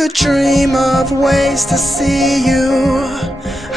could dream of ways to see you.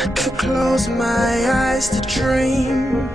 I could close my eyes to dream.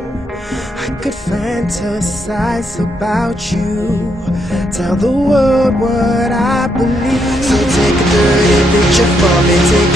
I could fantasize about you. Tell the world what I believe. So take a dirty picture for me. Take